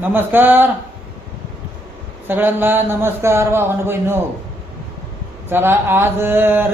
नमस्कार. सगळ्यांना नमस्कार भावानं बहिणो. चला आज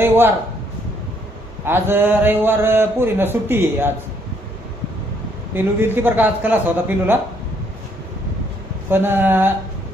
रविवार. आज रविवार अं, पुरीनं सुट्टी आहे आज. पिलू गेली बरं का आज क्लास होता पिलूला. पण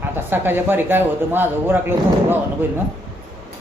आता सकाळच्या पारी काय होतं माझं उराकलं होतं भावानं बहिणं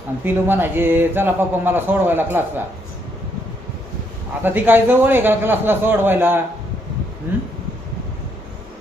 आणि पिलू म्हणायचे चला पप्पा मला सोडवायला क्लासला आता ती काय जवळ आहे का क्लासला सोडवायला?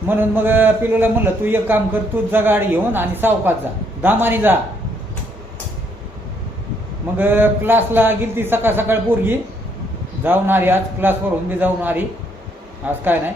म्हणून मग पिलूला म्हणलं तू एक काम कर तूच जा गाडी घेऊन आणि सावकात जा. दामाने जा. मग क्लासला गेली ती सकाळ सकाळ पोरगी. जाऊन आली आज क्लासवरून बी जाऊन आली आज काय नाही.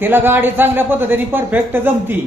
तिला गाडी चांगल्या पद्धतीने परफेक्ट जमती.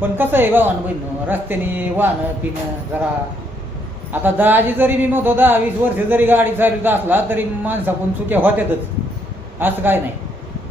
पण कसं आहे भावान बहिण रस्त्याने वाहनं पिणं जरा. आता दहाची जरी मी म्हणतो दहा वीस वर्ष जरी गाडी चालवत असला तरी माणसाकडून चुक्या होत्यातच. असं काय नाही.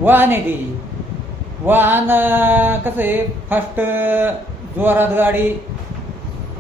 वाहन आहे ती वाहन कसं आहे फास्ट जोरात गाडी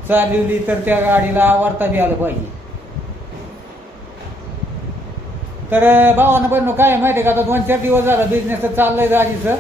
चालवली तर त्या गाडीला आवरता बी आलं पाहिजे. तर भावानं पण काय माहिती आहे का? आता दोन चार दिवस झाला बिझनेस चाललंय दाजीचं.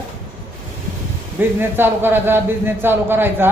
बिझनेस चालू करायचा बिझनेस चालू करायचा.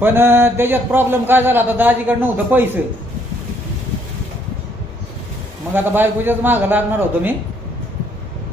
पण त्याच्यात प्रॉब्लेम काय झाला? आता दाजीकडे नव्हतं पैसे. मग आता बायकोच्याच मागं लागणार होतो मी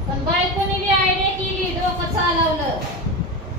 पण बायकोने बी आयडिया केली डोकं चालवलं.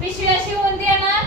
पिशव्या शिवून देणार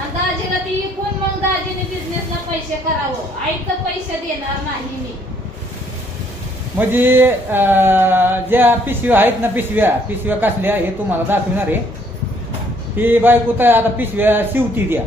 आणि दाजीला ती विकून मग दाजीने बिझनेसला पैसे करावं. आईचं पैसे देणार नाही मी. म्हणजे अं, ज्या पिशव्या आहेत ना पिशव्या पिशव्या कसल्या हे तुम्हाला दाखवणार आहे. ही बायको तर आता पिशव्या शिवती द्या.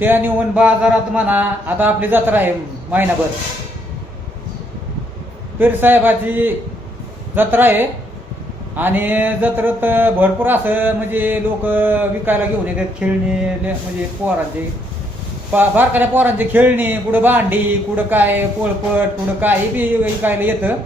त्या नेऊन बाजारात म्हणा आता आपली जत्रा आहे महिनाभर. पीरसाहेबाची जत्रा आहे. आणि जत्रेत भरपूर असं म्हणजे लोक विकायला घेऊन येतात खेळणी ले- म्हणजे पोरांचे. पा बारकाल्या पोरांचे खेळणी कुठं भांडी कुठं काय पोळपट कुठं काय बी विकायला येतं.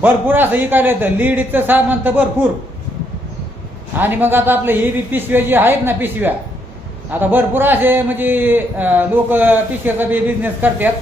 भरपूर असं विकायला येतं. लीडचं सामान तर भरपूर. आणि मग आता आपलं ही बी पिशव्या जी आहेत ना पिशव्या आता भरपूर असे म्हणजे लोक पिशव्याचा बी बिझनेस करतात.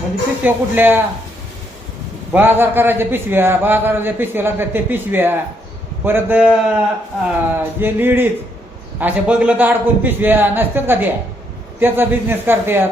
म्हणजे पिशव्या कुठल्या? बाजार करायच्या पिशव्या बाजाराच्या पिशव्या लागतात त्या पिशव्या. परत जे लेडीज अशा तर अडकून पिशव्या नसतात का त्या? त्याचा बिझनेस करतात.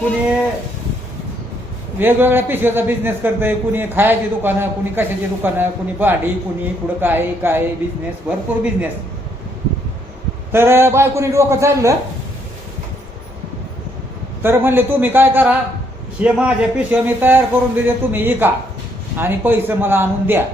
कुणी वेगवेगळ्या पिशव्याचा बिझनेस करतंय कुणी खायची दुकानं कुणी कशाची दुकानं कुणी भाडी कुणी कुठं काय काय बिझनेस भरपूर बिझनेस तर बायकोनी डोकं चाललं. तर म्हणले तुम्ही काय करा? हे माझ्या पिशव्या मी तयार करून देते तुम्ही इका. आणि पैसे मला आणून द्या.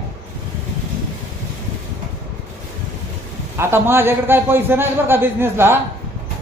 आता माझ्याकडे काय पैसे नाही बरं का बिझनेसला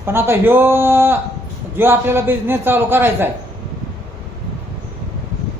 पण आता ह्यो जो आपल्याला बिझनेस चालू करायचा आहे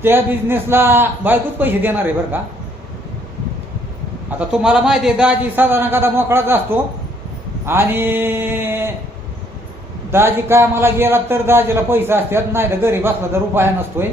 त्या बिझनेसला बायकोच पैसे देणार आहे बरं का? आता तुम्हाला माहिती आहे दाजी साधारण कदा मोकळाच असतो. आणि दाजी कामाला गेला तर दाजीला पैसे असतात नाही तर घरी बसला तर उपाय नसतोय.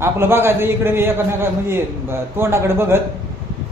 आपलं बघायचं इकडे बी एका म्हणजे ब- तोंडाकडे बघत.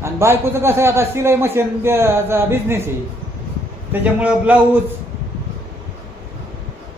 आणि बायकोचं कसं आहे आता शिलाई मशीन बिझनेस आहे. त्याच्यामुळं ब्लाऊज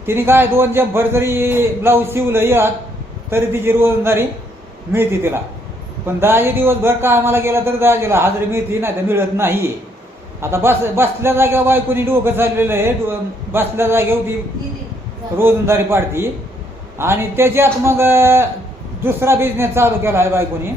तिने काय दोन जंपर जरी ब्लाऊज शिवलं यात तरी तिची रोजंदारी मिळते तिला. पण दहाही दिवसभर कामाला गेला तर दहाजीला हजेरी मिळते नाही तर मिळत नाही आता बस बसल्या जागेवर बायकोनी डोकं चाललेलं आहे. डो- बसल्या जागेवर ती रोजंदारी पाडती. आणि त्याच्यात मग अं, दुसरा बिझनेस चालू केला आहे बायकोनी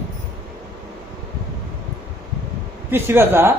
पिशव्याचा.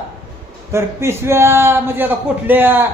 तर पिशव्या म्हणजे आता कुठल्या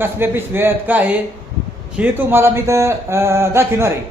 कसल्या पिशव्या आहेत काय आहे, हे तुम्हाला मी तर अं, दाखवणार आहे.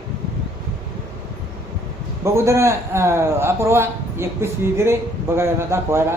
बघू तर अं, अपूर्वा एक पिशवी दे रे बघायला दाखवायला.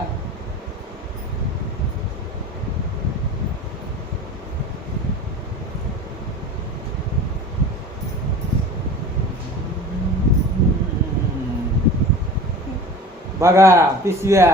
बघा पिशव्या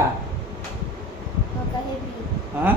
हा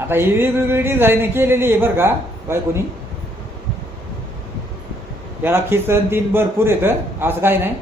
आता ही वेगवेगळी डिझाईन केलेली आहे बरं का बायकोनी. याला खिसन तीन भरपूर येतं असं काही नाही.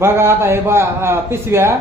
बघा आता हे बा पिशव्या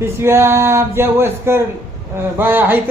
पिशव्या ज्या वयस्कर बाया आहेत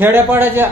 खेड्यापाड्याच्या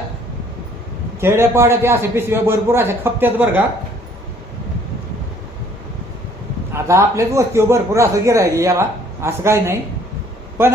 खेड्यापाड्याच्या असे पिशव्या भरपूर अशा खपत्यात बरं का? आता आपल्याच वस्तीवर भरपूर असं गिरायक याला. असं काही नाही. पण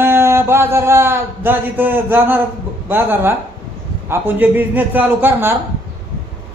बाजारला जा जिथं जाणार बाजारला आपण जे बिझनेस चालू करणार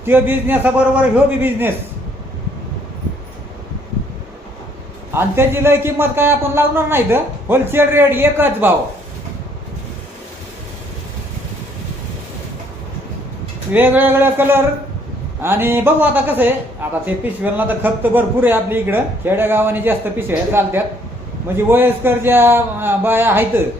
ते बिझनेसाबरोबर ह्यो बी बिझनेस आणि त्याची लय किंमत काय आपण लावणार नाही तर होलसेल रेट एकच भाव. वेगवेगळे कलर आणि बघू आता कसं आहे. आता ते पिशव्यांना तर खपत भरपूर आहे आपल्या इकडं. खेड्या गावाने जास्त पिशव्या चालत्यात. म्हणजे वयस्कर ज्या बाया आहेत.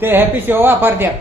ते ह्या पिशव्या वापरत्यात.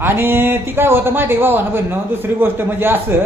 आणि ती काय होतं माहिती आहे का भावानं बहिणं दुसरी गोष्ट म्हणजे असं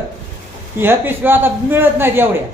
की ह्या पिशव्या आता मिळत नाहीत एवढ्या.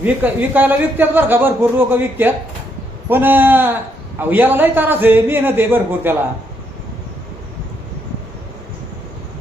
विक विकायला विकतात बरं का? भरपूर लोक विकतात पण अहो, याला लय त्रास आहे. मेहनत आहे भरपूर त्याला.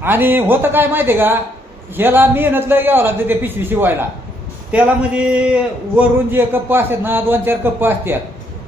आणि होतं काय माहिती का? ह्याला मेहनत लय घ्यावं लागते ते पिशवी शिवायला. त्याला म्हणजे वरून जे कप्प असतात ना दोन चार कप्प असतात.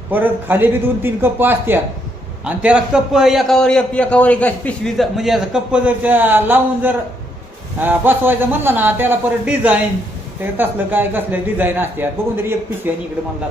परत खाली बी दोन तीन कप्प असतात. आणि त्याला कप्प एकावर एक एकावर एक अशी पिशवी म्हणजे असं कप्प जर लावून जर बसवायचं म्हणलं ना त्याला परत डिझाईन ते तसलं काय कसलं डिझाईन असतात. बघून तरी एक पिशवी आणि इकडे म्हणला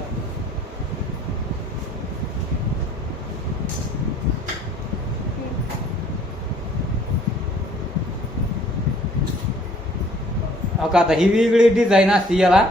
का आता ही वेगळी डिझाईन असते याला.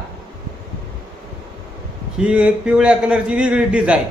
ही पिवळ्या कलरची वेगळी डिझाईन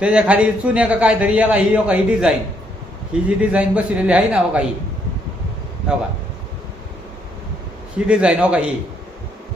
त्याच्याखाली चुन्या का काहीतरी याला ही हो का ही डिझाईन ही जी डिझाईन बसलेली आहे ना हो का ही? हो का? ही डिझाईन हो का ही?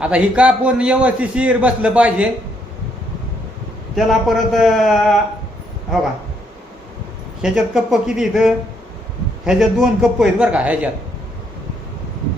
आता ही कापून व्यवस्थित शिर बसलं पाहिजे. त्याला परत हो का? ह्याच्यात कप्प किती इथं ह्याच्यात दोन कप्प आहेत बरं का ह्याच्यात.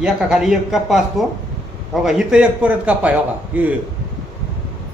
एका खाली एक कप्पा असतो. हो का? इथं एक परत कप्पा आहे हो का.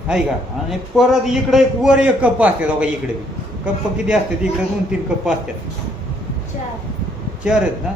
आहे का? आणि परत इकडे एक वर एक कप्पा असते हो का इकडे बी. कप्प किती असतात? इकडे दोन तीन कप्प असतात. चार. आहेत ना?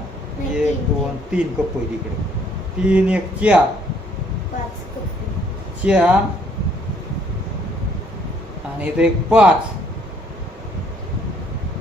एक. दोन तीन कप्प आहेत इकडे. तीन एक चार. चार. आणि इथं एक पाच.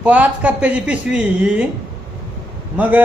पाच कप्प्याची पिशवी ही. मग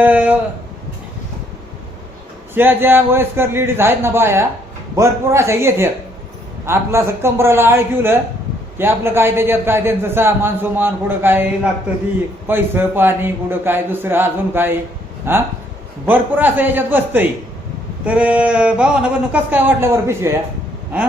त्या ज्या वयस्कर लेडीज आहेत ना बाया भरपूर अशा येतात आपलं असं कमराला आळकिवलं की आपलं काय त्याच्यात काय त्यांचं सामान सुमान कुठं काय लागतं ती पैसं पाणी कुठं काय दुसरं अजून काय हा? भरपूर असं याच्यात बसतंय. तर भावाना भावानं पण कसं काय वाटलं बरं पिशव्या हा?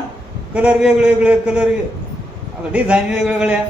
कलर वेगळे वेगळे कलर डिझाईन वेगवेगळ्या.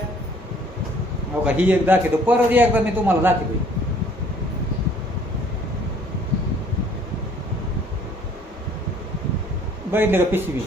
हो का ही एक दाखवतो. परत एकदा मी तुम्हाला दाखवतो. बघितलं पिशवी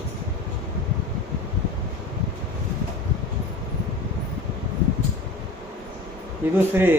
ही दुसरी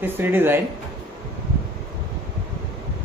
तिसरी डिझाईन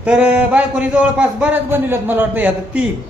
तर बायकोनी जवळपास बऱ्याच बनवल्यात मला वाटतं आता तीन.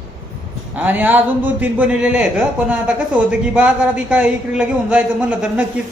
आणि अजून दोन तीन बनवलेले आहेत पण आता कसं होतं की बाजारात काय इकडीला घेऊन जायचं म्हणलं तर नक्कीच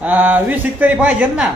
अं, वीस तरी पाहिजे ना.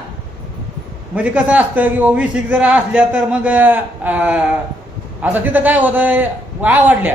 म्हणजे कसं असतं की बाबा वीस जर असल्या तर मग आता तिथं काय होतं आवडल्या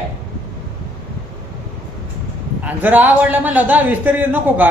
आणि जर आवडलं म्हणलं दहा वीस तरी नको का?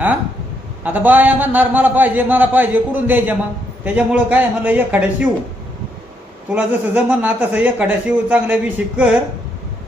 हा? आता बाया म्हणणार मला पाहिजे मला पाहिजे कुठून द्यायच्या मग? त्याच्यामुळं काय म्हणलं एखाद्या शिव. तुला जसं जमन ना तसं एखाद्या शिव चांगल्या विषयी कर.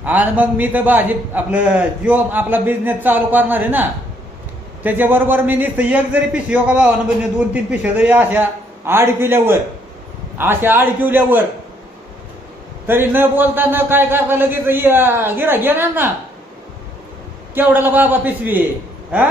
आणि मग मी तर भाजी आपलं जीव आपला बिझनेस चालू करणार आहे ना. त्याच्याबरोबर मी नुसतं एक जरी पिशवी हो का भावानं म्हणजे दोन तीन पिशव्या जरी अशा आडकिवल्यावर अशा आडकिवल्यावर तरी न बोलता न काय करता लगेच गिरा घेणार ना. केवढ्याला बाबा पिशवी? हा?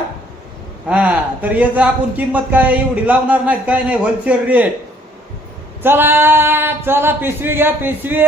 हा तर याचं आपण किंमत काय एवढी लावणार नाही काय नाही होलसेल रेट चला चला पिशवी घ्या पिशवी.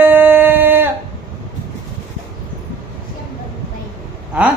हा?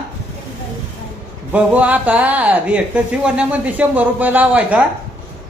बघू आता रेट तर शिवण्यामध्ये शंभर रुपये लावायचा.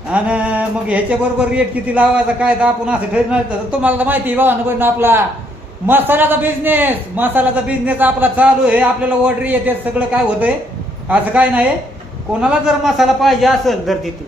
आणि मग ह्याच्या बरोबर रेट किती लावायचा काय तर आपण असं ठरणार तर तुम्हाला तर माहिती आहे भावानं पण आपला. मसाल्याचा बिझनेस मसाल्याचा बिझनेस आपला चालू आहे. आपल्याला ऑर्डर येते. सगळं काय होतंय? असं काय नाही. कोणाला जर मसाला पाहिजे असेल तर तिथे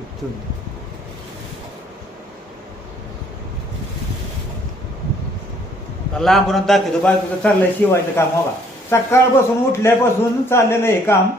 लांबून लांबूनच दाखवतो. बायकोचं चाललंय शिवायचं काम हवा सकाळ सकाळपासून उठल्यापासून चाललेलं आहे काम.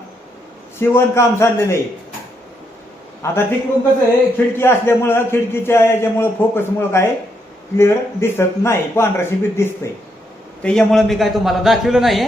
शिवण काम चाललेलं आहे. आता तिकडून कसं आहे? खिडकी असल्यामुळं खिडकीच्या याच्यामुळं फोकसमुळं काय? क्लिअर दिसत नाही. पांढरा शिबीत दिसतंय. त्याच्यामुळं मी काय तुम्हाला दाखवलं नाही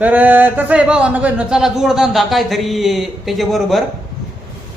तर कसं आहे भावांना बहिण चला जोडधंदा काहीतरी त्याच्याबरोबर.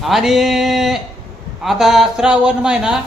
आणि आता श्रावण महिना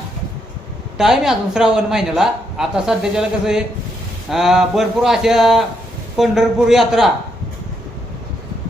टाईम आहे अजून श्रावण महिन्याला. आता सध्याच्याला कसं आहे भरपूर अशा पंढरपूर यात्रा.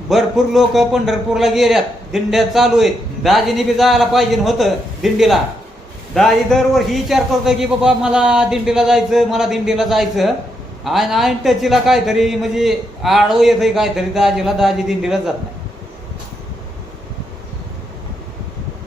भरपूर लोक पंढरपूरला गेल्यात. दिंड्या चालू आहेत. दाजीने बी जायला पाहिजे होतं दिंडीला. दाजी दरवर्षी विचार करतो की बाबा मला दिंडीला जायचं मला दिंडीला जायचं. आणि आणि टचीला काहीतरी म्हणजे आडव येतंय काहीतरी दाजीला दाजी दिंडीला जात नाही.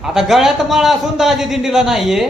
आता गळ्यात माळा असून दाजी दिंडीला नाहीये.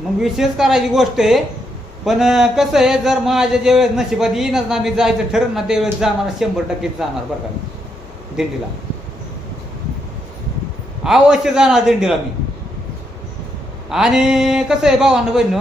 मग विशेष करायची गोष्ट आहे. पण कसं आहे जर माझ्या ज्यावेळेस नशिबात येईनच ना मी जायचं ठरलं ना त्यावेळेस जाणार शंभर टक्केच जाणार बरं का दिंडीला. अवश्य जाणार दिंडीला मी. आणि कसं आहे भावानं बहिण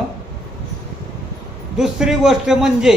दुसरी गोष्ट म्हणजे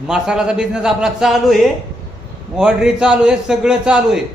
मसाल्याचा बिझनेस आपला चालू आहे ऑर्डरी चालू आहे सगळं चालू आहे.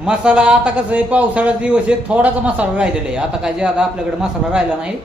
मसाला आता कसं आहे पावसाळ्यात दिवस आहे थोडासा मसाला राहिलेला आहे. आता काय जे आता आपल्याकडे मसाला राहिला नाही.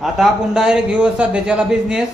आता आपण डायरेक्ट घेऊ सध्याच्याला बिझनेस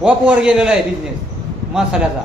वॉपवर गेलेला आहे बिझनेस मसाल्याचा.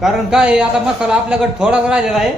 कारण काय आता मसाला आपल्याकडे थोडाच राहिलेला आहे.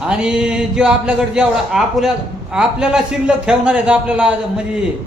आणि जो आपल्याकडे जेवढा आपल्या आपल्याला शिल्लक ठेवणार आहेत आपल्याला म्हणजे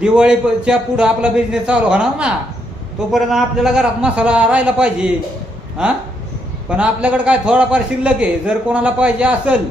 दिवाळीच्या पुढं आपला बिझनेस चालू होणार ना. तोपर्यंत आपल्याला घरात मसाला राहायला पाहिजे हां? पण आपल्याकडे काय थोडाफार शिल्लक आहे. जर कोणाला पाहिजे असेल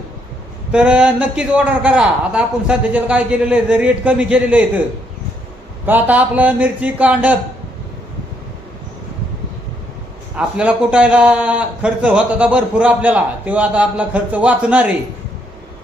तर नक्कीच ऑर्डर करा. आता आपण सध्याच्याला काय केलेलं आहे? रेट कमी केलेले आहेत का आता आपलं मिरची कांडप आपल्याला कुटायला खर्च होत आता भरपूर आपल्याला. तेव्हा आता आपला खर्च वाचणार आहे.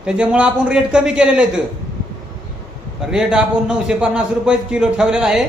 त्याच्यामुळं आपण रेट कमी केलेले आहेत. रेट आपण नऊशे पन्नास रुपये किलो ठेवलेला आहे.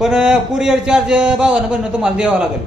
पण कुरिअर चार्ज भावानं बनणं तुम्हाला द्यावं लागेल.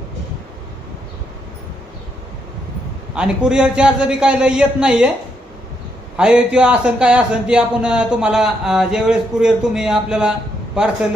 आणि कुरिअर चार्ज बी काय लय येत नाहीये. हाय किंवा आसन काय असन ते आपण तुम्हाला ज्यावेळेस कुरिअर तुम्ही आपल्याला पार्सल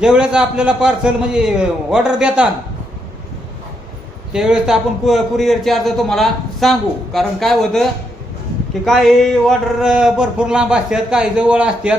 ज्यावेळेस आपल्याला पार्सल म्हणजे ऑर्डर देतात त्यावेळेस तर आपण कु कुरिअर चार्ज तुम्हाला सांगू. कारण काय होतं की काही ऑर्डर भरपूर लांब असतात काही जवळ असतात.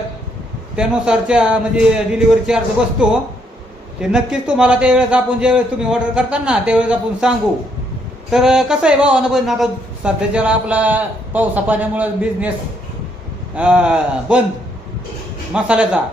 त्यानुसारच्या म्हणजे डिलिव्हरी चार्ज बसतो. ते नक्कीच तुम्हाला त्यावेळेस आपण ज्यावेळेस तुम्ही ऑर्डर करता ना त्यावेळेस आपण सांगू. तर कसं आहे भावानं पण आता सध्याच्याला आपला पावसा पाण्यामुळं बिझनेस बंद. मसाल्याचा.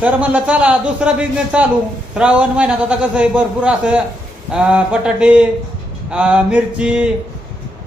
तर म्हणलं चला दुसरा बिझनेस चालू. श्रावण महिन्यात आता कसं आहे भरपूर असं बटाटे मिरची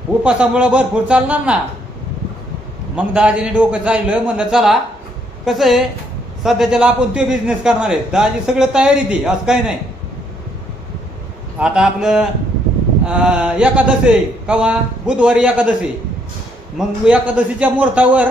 उपासामुळं भरपूर चालणार ना. मग दाजीने डोकं चाललं म्हणलं चला कसं आहे? सध्याच्याला आपण तो बिझनेस करणार आहे. दाजी सगळं तयारी ती असं काही नाही. आता आपलं एकादशी कवा? बुधवारी एकादशी मग एकादशीच्या मुहूर्तावर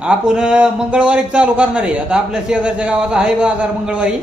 आपण मंगळवारी चालू करणार आहे. आता आपल्या शेजारच्या गावाचा आहे बाजार मंगळवारी.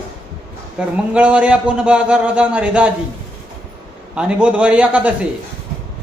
तर मंगळवारी आपण बाजारला जाणार आहे दाजी. आणि बुधवारी एकादशी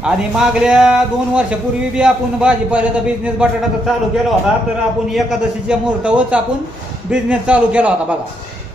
आणि मागल्या दोन वर्षापूर्वी बी आपण भाजीपाल्याचा बिझनेस बटाट्याचा चालू केला होता तर आपण एकादशीच्या मुहूर्तावरच आपण बिझनेस चालू केला होता बघा.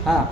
हां.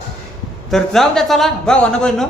तर जाऊ द्या चला भावानं बहिणं.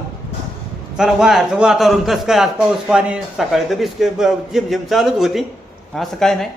चला बाहेरचं वातावरण कसं काय? आज पाऊस पाणी सकाळी तर बिस्किट जिम झिम चालूच होती. असं काय नाही.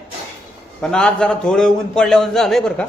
पण आज जरा थोडं ऊन पडल्यावर झालंय बरं का.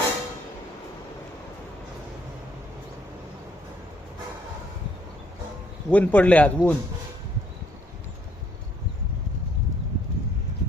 ऊन पडले आज ऊन.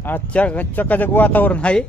आज चक चकाचक वातावरण आहे.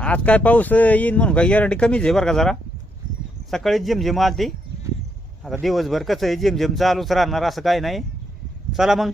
आज काय पाऊस येईन म्हणून का गॅरंटी कमीच आहे बरं का जरा? सकाळी झिमझिम आलती. आता दिवसभर कसं आहे झिमझिम चालूच राहणार असं काय नाही. चला मग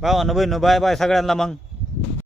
भावानं बहिणं बाय बाय सगळ्यांना मग.